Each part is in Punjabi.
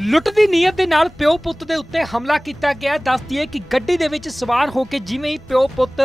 ਲੁੱਟ ਦੀ ਨੀਅਤ ਦੇ ਨਾਲ ਪਿਓ ਪੁੱਤ ਦੇ ਉੱਤੇ ਹਮਲਾ ਕੀਤਾ ਗਿਆ। ਦੱਸ ਦਈਏ ਕਿ ਗੱਡੀ ਦੇ ਵਿੱਚ ਸਵਾਰ ਹੋ ਕੇ ਜਿਵੇਂ ਹੀ ਪਿਓ ਪੁੱਤ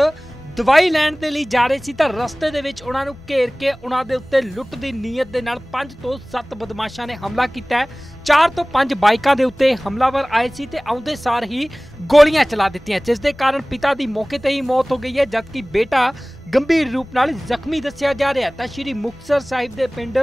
ਦਵਾਈ ਲੈਣ ਦੇ ਲਈ ਜਾ ਰਹੇ ਸੀ ਤਾਂ ਰਸਤੇ ਦੇ ਵਿੱਚ ਉਹਨਾਂ ਨੂੰ ਘੇਰ ਕੇ ਉਹਨਾਂ ਦੇ ਉੱਤੇ ਲੁੱਟ ਦੀ ਨੀਅਤ ਦੇ ਨਾਲ 5 ਤੋਂ 7 ਬਦਮਾਸ਼ਾਂ ਨੇ ਹਮਲਾ ਕੀਤਾ ਹੈ। 4 ਤੋਂ 5 ਬਾਈਕਾਂ ਦੇ ਉੱਤੇ ਹਮਲਾਵਰ ਆਏ ਸੀ ਤੇ ਆਉਂਦੇ ਸਾਰ ਹੀ ਗੋਲੀਆਂ ਚਲਾ ਦਿੱਤੀਆਂ। ਜਿਸ ਦੇ ਕਾਰਨ ਪਿਤਾ ਦੀ ਮੌਕੇ ਤੇ ਹੀ ਮੌਤ ਹੋ ਗਈ ਹੈ, ਜਦਕਿ ਬੇਟਾ ਗੰਭੀਰ ਰੂਪ ਨਾਲ ਜ਼ਖਮੀ ਦੱਸਿਆ ਜਾ ਰਿਹਾ ਤਾਂ ਸ਼੍ਰੀ ਮੁਕਤਸਰ ਸਾਹਿਬ ਦੇ ਪਿੰਡ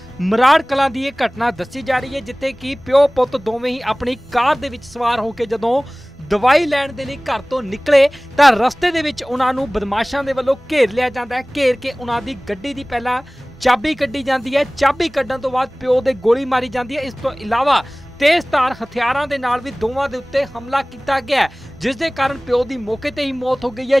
ਮਰਾੜ ਕਲਾਂ ਦੀ ਇਹ ਘਟਨਾ ਦੱਸੀ ਜਾ ਰਹੀ ਹੈ, ਜਿੱਥੇ ਕਿ ਪਿਓ ਪੁੱਤ ਦੋਵੇਂ ਹੀ ਆਪਣੀ ਕਾਰ ਦੇ ਵਿੱਚ ਸਵਾਰ ਹੋ ਕੇ ਜਦੋਂ ਦਵਾਈ ਲੈਣ ਦੇ ਲਈ ਘਰ ਤੋਂ ਨਿਕਲੇ, ਤਾਂ ਰਸਤੇ ਦੇ ਵਿੱਚ ਉਹਨਾਂ ਨੂੰ ਬਦਮਾਸ਼ਾਂ ਦੇ ਵੱਲੋਂ ਘੇਰ ਲਿਆ ਜਾਂਦਾ ਹੈ। ਘੇਰ ਕੇ ਉਹਨਾਂ ਦੀ ਗੱਡੀ ਦੀ ਪਹਿਲਾਂ ਚਾਬੀ ਕੱਢੀ ਜਾਂਦੀ ਹੈ। ਚਾਬੀ ਕੱਢਣ ਤੋਂ ਬਾਅਦ ਪਿਓ ਦੇ ਗੋਲੀ ਮਾਰੀ ਜਾਂਦੀ ਹੈ। ਇਸ ਤੋਂ ਇਲਾਵਾ ਤੇਜ਼ ਧਾਰ ਹਥਿਆਰਾਂ ਦੇ ਨਾਲ ਵੀ ਦੋਵਾਂ ਦੇ ਉੱਤੇ ਹਮਲਾ ਕੀਤਾ ਗਿਆ ਜਿਸ ਦੇ ਕਾਰਨ ਪਿਓ ਦੀ ਮੌਕੇ ਤੇ ਹੀ ਮੌਤ ਹੋ ਗਈ ਹੈ,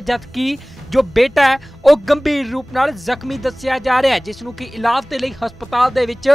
ਜਦਕਿ ਜੋ ਬੇਟਾ ਹੈ, ਉਹ ਗੰਭੀਰ ਰੂਪ ਨਾਲ ਜ਼ਖਮੀ ਦੱਸਿਆ ਜਾ ਰਿਹਾ ਹੈ, ਜਿਸ ਨੂੰ ਕਿ ਇਲਾਜ ਦੇ ਲਈ ਹਸਪਤਾਲ ਦੇ ਵਿੱਚ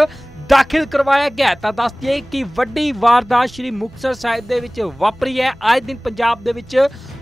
ਦਾਖਲ ਕਰਵਾਇਆ ਗਿਆ ਤਾਂ ਦੱਸ ਦਈਏ ਕਿ ਵੱਡੀ ਵਾਰਦਾਤ ਸ਼੍ਰੀ ਮੁਕਤਸਰ ਸਾਹਿਬ ਦੇ ਵਿੱਚ ਵਾਪਰੀ ਹੈ। ਅੱਜ ਦਿਨ ਪੰਜਾਬ ਦੇ ਵਿੱਚ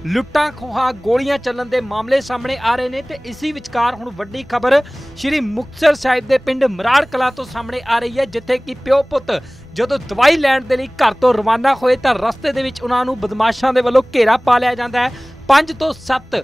ਲੁੱਟਾਂ ਖੋਹਾਂ, ਗੋਲੀਆਂ ਚੱਲਣ ਦੇ ਮਾਮਲੇ ਸਾਹਮਣੇ ਆ ਰਹੇ ਨੇ ਤੇ ਇਸੇ ਵਿਚਕਾਰ ਹੁਣ ਵੱਡੀ ਖਬਰ ਸ਼੍ਰੀ ਮੁਕਤਸਰ ਸਾਹਿਬ ਦੇ ਪਿੰਡ ਮਰਾੜ ਕਲਾ ਤੋਂ ਸਾਹਮਣੇ ਆ ਰਹੀ ਹੈ, ਜਿੱਥੇ ਕਿ ਪਿਓ ਪੁੱਤ ਜਦੋਂ ਦਵਾਈ ਲੈਣ ਦੇ ਲਈ ਘਰ ਤੋਂ ਰਵਾਨਾ ਹੋਏ ਤਾਂ ਰਸਤੇ ਦੇ ਵਿੱਚ ਉਹਨਾਂ ਨੂੰ ਬਦਮਾਸ਼ਾਂ ਦੇ ਵੱਲੋਂ ਘੇਰਾ ਪਾ ਲਿਆ ਜਾਂਦਾ ਹੈ। 5 ਤੋਂ 7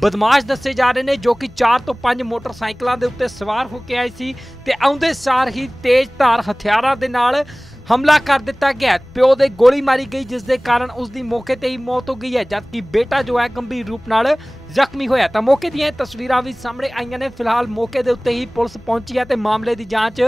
ਬਦਮਾਸ਼ ਦੱਸੇ ਜਾ ਰਹੇ ਨੇ ਜੋ ਕਿ 4 ਤੋਂ 5 ਮੋਟਰਸਾਈਕਲਾਂ ਦੇ ਉੱਤੇ ਸਵਾਰ ਹੋ ਕੇ ਆਏ ਸੀ ਤੇ ਆਉਂਦੇ ਸਾਰ ਹੀ ਤੇਜ਼ ਧਾਰ ਹਥਿਆਰਾਂ ਦੇ ਨਾਲ ਹਮਲਾ ਕਰ ਦਿੱਤਾ ਗਿਆ। ਪਿਓ ਦੇ ਗੋਲੀ ਮਾਰੀ ਗਈ ਜਿਸ ਦੇ ਕਾਰਨ ਉਸ ਦੀ ਮੌਕੇ ਤੇ ਹੀ ਮੌਤ ਹੋ ਗਈ ਹੈ, ਜਦਕਿ ਬੇਟਾ ਜੋ ਹੈ ਗੰਭੀਰ ਰੂਪ ਨਾਲ ਜ਼ਖਮੀ ਹੋਇਆ। ਤਾਂ ਮੌਕੇ ਦੀਆਂ ਇਹ ਤਸਵੀਰਾਂ ਵੀ ਸਾਹਮਣੇ ਆਈਆਂ ਨੇ। ਫਿਲਹਾਲ ਮੌਕੇ ਦੇ ਉੱਤੇ ਹੀ ਪੁਲਿਸ ਪਹੁੰਚੀ ਹੈ ਤੇ ਮਾਮਲੇ ਦੀ ਜਾਂਚ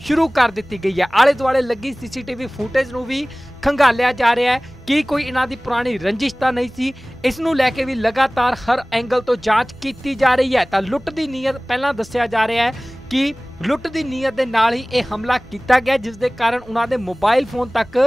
ਸ਼ੁਰੂ ਕਰ ਦਿੱਤੀ ਗਈ ਹੈ। ਆਲੇ ਦੁਆਲੇ ਲੱਗੀ ਸੀਸੀਟੀਵੀ ਫੁਟੇਜ ਨੂੰ ਵੀ ਖੰਗਾਲਿਆ ਜਾ ਰਿਹਾ ਹੈ ਕਿ ਕੋਈ ਇਹਨਾਂ ਦੀ ਪੁਰਾਣੀ ਰੰਜਿਸ਼ ਤਾਂ ਨਹੀਂ ਸੀ। ਇਸ ਨੂੰ ਲੈ ਕੇ ਵੀ ਲਗਾਤਾਰ ਹਰ ਐਂਗਲ ਤੋਂ ਜਾਂਚ ਕੀਤੀ ਜਾ ਰਹੀ ਹੈ। ਤਾਂ ਲੁੱਟ ਦੀ ਨੀਅਤ ਪਹਿਲਾਂ ਦੱਸਿਆ ਜਾ ਰਿਹਾ ਹੈ ਕਿ ਲੁੱਟ ਦੀ ਨੀਅਤ ਦੇ ਨਾਲ ਹੀ ਇਹ ਹਮਲਾ ਕੀਤਾ ਗਿਆ, ਜਿਸ ਦੇ ਕਾਰਨ ਉਹਨਾਂ ਦੇ ਮੋਬਾਈਲ ਫੋਨ ਤੱਕ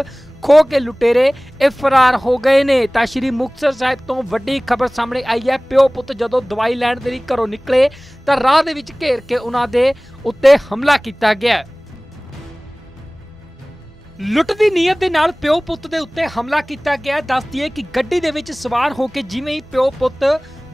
ਖੋ ਕੇ ਲੁਟੇਰੇ ਇਹ ਫਰਾਰ ਹੋ ਗਏ ਨੇ। ਤਾਂ ਸ਼੍ਰੀ ਮੁਕਤਸਰ ਸਾਹਿਬ ਤੋਂ ਵੱਡੀ ਖਬਰ ਸਾਹਮਣੇ ਆਈ ਹੈ, ਪਿਓ ਪੁੱਤ ਜਦੋਂ ਦਵਾਈ ਲੈਣ ਦੇ ਲਈ ਘਰੋਂ ਨਿਕਲੇ, ਤਾਂ ਰਾਹ ਦੇ ਵਿੱਚ ਘੇਰ ਕੇ ਉਹਨਾਂ ਦੇ ਉੱਤੇ ਹਮਲਾ ਕੀਤਾ ਗਿਆ। ਲੁੱਟ ਦੀ ਨੀਅਤ ਦੇ ਨਾਲ ਪਿਓ ਪੁੱਤ ਦੇ ਉੱਤੇ ਹਮਲਾ ਕੀਤਾ ਗਿਆ। ਦੱਸ ਦਈਏ ਕਿ ਗੱਡੀ ਦੇ ਵਿੱਚ ਸਵਾਰ ਹੋ ਕੇ ਜਿਵੇਂ ਹੀ ਪਿਓ ਪੁੱਤ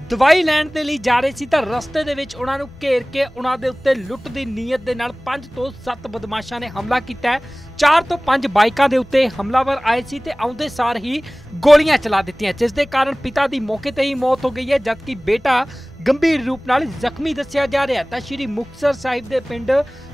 ਦਵਾਈ ਲੈਣ ਦੇ ਲਈ ਜਾ ਰਹੇ ਸੀ ਤਾਂ ਰਸਤੇ ਦੇ ਵਿੱਚ ਉਹਨਾਂ ਨੂੰ ਘੇਰ ਕੇ ਉਹਨਾਂ ਦੇ ਉੱਤੇ ਲੁੱਟ ਦੀ ਨੀਅਤ ਦੇ ਨਾਲ 5 ਤੋਂ 7 ਬਦਮਾਸ਼ਾਂ ਨੇ ਹਮਲਾ ਕੀਤਾ ਹੈ। 4 ਤੋਂ 5 ਬਾਈਕਾਂ ਦੇ ਉੱਤੇ ਹਮਲਾਵਰ ਆਏ ਸੀ ਤੇ ਆਉਂਦੇ ਸਾਰ ਹੀ ਗੋਲੀਆਂ ਚਲਾ ਦਿੱਤੀਆਂ, ਜਿਸ ਦੇ ਕਾਰਨ ਪਿਤਾ ਦੀ ਮੌਕੇ ਤੇ ਹੀ ਮੌਤ ਹੋ ਗਈ ਹੈ, ਜਦਕਿ ਬੇਟਾ ਗੰਭੀਰ ਰੂਪ ਨਾਲ ਜ਼ਖਮੀ ਦੱਸਿਆ ਜਾ ਰਿਹਾ ਤਾਂ ਸ਼੍ਰੀ ਮੁਕਤਸਰ ਸਾਹਿਬ ਦੇ ਪਿੰਡ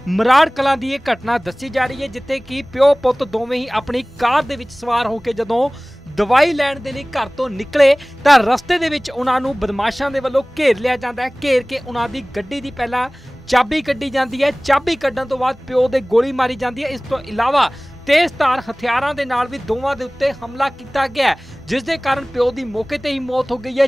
ਮਰਾੜ ਕਲਾਂ ਦੀ ਇਹ ਘਟਨਾ ਦੱਸੀ ਜਾ ਰਹੀ ਹੈ, ਜਿੱਥੇ ਕਿ ਪਿਓ ਪੁੱਤ ਦੋਵੇਂ ਹੀ ਆਪਣੀ ਕਾਰ ਦੇ ਵਿੱਚ ਸਵਾਰ ਹੋ ਕੇ ਜਦੋਂ ਦਵਾਈ ਲੈਣ ਦੇ ਲਈ ਘਰ ਤੋਂ ਨਿਕਲੇ ਤਾਂ ਰਸਤੇ ਦੇ ਵਿੱਚ ਉਹਨਾਂ ਨੂੰ ਬਦਮਾਸ਼ਾਂ ਦੇ ਵੱਲੋਂ ਘੇਰ ਲਿਆ ਜਾਂਦਾ ਹੈ। ਘੇਰ ਕੇ ਉਹਨਾਂ ਦੀ ਗੱਡੀ ਦੀ ਪਹਿਲਾਂ ਚਾਬੀ ਕੱਢੀ ਜਾਂਦੀ ਹੈ। ਚਾਬੀ ਕੱਢਣ ਤੋਂ ਬਾਅਦ ਪਿਓ ਦੇ ਗੋਲੀ ਮਾਰੀ ਜਾਂਦੀ ਹੈ। ਇਸ ਤੋਂ ਇਲਾਵਾ ਤੇਜ਼ ਧਾਰ ਹਥਿਆਰਾਂ ਦੇ ਨਾਲ ਵੀ ਦੋਵਾਂ ਦੇ ਉੱਤੇ ਹਮਲਾ ਕੀਤਾ ਗਿਆ ਜਿਸ ਦੇ ਕਾਰਨ ਪਿਓ ਦੀ ਮੌਕੇ ਤੇ ਹੀ ਮੌਤ ਹੋ ਗਈ ਹੈ,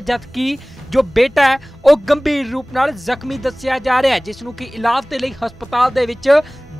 ਜਦਕਿ ਜੋ ਬੇਟਾ ਹੈ, ਉਹ ਗੰਭੀਰ ਰੂਪ ਨਾਲ ਜ਼ਖਮੀ ਦੱਸਿਆ ਜਾ ਰਿਹਾ ਹੈ, ਜਿਸ ਨੂੰ ਕਿ ਇਲਾਜ ਦੇ ਲਈ ਹਸਪਤਾਲ ਦੇ ਵਿੱਚ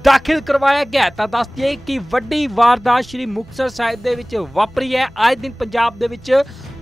ਦਾਖਲ ਕਰਵਾਇਆ ਗਿਆ ਤਾਂ ਦੱਸ ਦਈਏ ਕਿ ਵੱਡੀ ਵਾਰਦਾਤ ਸ਼੍ਰੀ ਮੁਕਤਸਰ ਸਾਹਿਬ ਦੇ ਵਿੱਚ ਵਾਪਰੀ ਹੈ। ਅੱਜ ਦਿਨ ਪੰਜਾਬ ਦੇ ਵਿੱਚ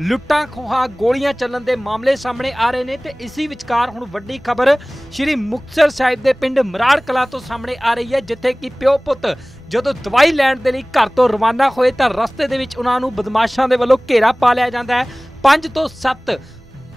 ਲੁੱਟਾਂ ਖੋਹਾਂ, ਗੋਲੀਆਂ ਚੱਲਣ ਦੇ ਮਾਮਲੇ ਸਾਹਮਣੇ ਆ ਰਹੇ ਨੇ ਤੇ ਇਸੇ ਵਿਚਕਾਰ ਹੁਣ ਵੱਡੀ ਖਬਰ ਸ਼੍ਰੀ ਮੁਕਤਸਰ ਸਾਹਿਬ ਦੇ ਪਿੰਡ ਮਰਾੜ ਕਲਾ ਤੋਂ ਸਾਹਮਣੇ ਆ ਰਹੀ ਹੈ, ਜਿੱਥੇ ਕਿ ਪਿਓ ਪੁੱਤ ਜਦੋਂ ਦਵਾਈ ਲੈਣ ਦੇ ਲਈ ਘਰ ਤੋਂ ਰਵਾਨਾ ਹੋਏ ਤਾਂ ਰਸਤੇ ਦੇ ਵਿੱਚ ਉਹਨਾਂ ਨੂੰ ਬਦਮਾਸ਼ਾਂ ਦੇ ਵੱਲੋਂ ਘੇਰਾ ਪਾ ਲਿਆ ਜਾਂਦਾ ਹੈ। 5 ਤੋਂ 7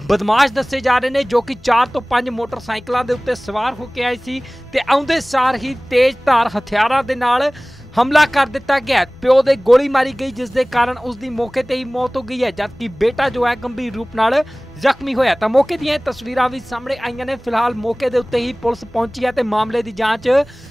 ਬਦਮਾਸ਼ ਦੱਸੇ ਜਾ ਰਹੇ ਨੇ ਜੋ ਕਿ 4 ਤੋਂ 5 ਮੋਟਰਸਾਈਕਲਾਂ ਦੇ ਉੱਤੇ ਸਵਾਰ ਹੋ ਕੇ ਆਏ ਸੀ ਤੇ ਆਉਂਦੇ ਸਾਰ ਹੀ ਤੇਜ਼ ਧਾਰ ਹਥਿਆਰਾਂ ਦੇ ਨਾਲ ਹਮਲਾ ਕਰ ਦਿੱਤਾ ਗਿਆ ਪਿਓ ਦੇ ਗੋਲੀ ਮਾਰੀ ਗਈ, ਜਿਸ ਦੇ ਕਾਰਨ ਉਸ ਦੀ ਮੌਕੇ ਤੇ ਹੀ ਮੌਤ ਹੋ ਗਈ ਹੈ, ਜਦਕਿ ਬੇਟਾ ਜੋ ਹੈ ਗੰਭੀਰ ਰੂਪ ਨਾਲ ਜ਼ਖਮੀ ਹੋਇਆ ਤਾਂ ਮੌਕੇ ਦੀਆਂ ਇਹ ਤਸਵੀਰਾਂ ਵੀ ਸਾਹਮਣੇ ਆਈਆਂ ਨੇ। ਫਿਲਹਾਲ ਮੌਕੇ ਦੇ ਉੱਤੇ ਹੀ ਪੁਲਿਸ ਪਹੁੰਚੀ ਹੈ ਤੇ ਮਾਮਲੇ ਦੀ ਜਾਂਚ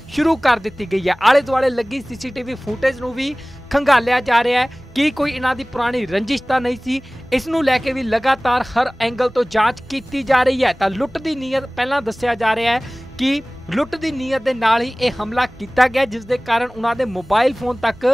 ਸ਼ੁਰੂ ਕਰ ਦਿੱਤੀ ਗਈ ਹੈ। ਆਲੇ ਦੁਆਲੇ ਲੱਗੀ ਸੀਸੀਟੀਵੀ ਫੁਟੇਜ ਨੂੰ ਵੀ ਖੰਗਾਲਿਆ ਜਾ ਰਿਹਾ ਹੈ। ਕਿ ਕੋਈ ਇਹਨਾਂ ਦੀ ਪੁਰਾਣੀ ਰੰਜਿਸ਼ ਤਾਂ ਨਹੀਂ ਸੀ? ਇਸ ਨੂੰ ਲੈ ਕੇ ਵੀ ਲਗਾਤਾਰ ਹਰ ਐਂਗਲ ਤੋਂ ਜਾਂਚ ਕੀਤੀ ਜਾ ਰਹੀ ਹੈ। ਤਾਂ ਲੁੱਟ ਦੀ ਨੀਅਤ ਪਹਿਲਾਂ ਦੱਸਿਆ ਜਾ ਰਿਹਾ ਹੈ ਕਿ ਲੁੱਟ ਦੀ ਨੀਅਤ ਦੇ ਨਾਲ ਹੀ ਇਹ ਹਮਲਾ ਕੀਤਾ ਗਿਆ, ਜਿਸ ਦੇ ਕਾਰਨ ਉਹਨਾਂ ਦੇ ਮੋਬਾਈਲ ਫੋਨ ਤੱਕ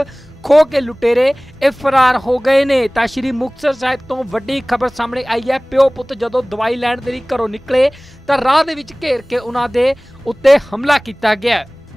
ਖੋ ਕੇ ਲੁਟੇਰੇ ਇਹ ਫਰਾਰ ਹੋ ਗਏ ਨੇ। ਤਾਂ ਸ਼੍ਰੀ ਮੁਕਤਸਰ ਸਾਹਿਬ ਤੋਂ ਵੱਡੀ ਖਬਰ ਸਾਹਮਣੇ ਆਈ ਹੈ, ਪਿਓ ਪੁੱਤ ਜਦੋਂ ਦਵਾਈ ਲੈਣ ਦੇ ਲਈ ਘਰੋਂ ਨਿਕਲੇ, ਤਾਂ ਰਾਹ ਦੇ ਵਿੱਚ ਘੇਰ ਕੇ ਉਹਨਾਂ ਦੇ ਉੱਤੇ ਹਮਲਾ ਕੀਤਾ ਗਿਆ।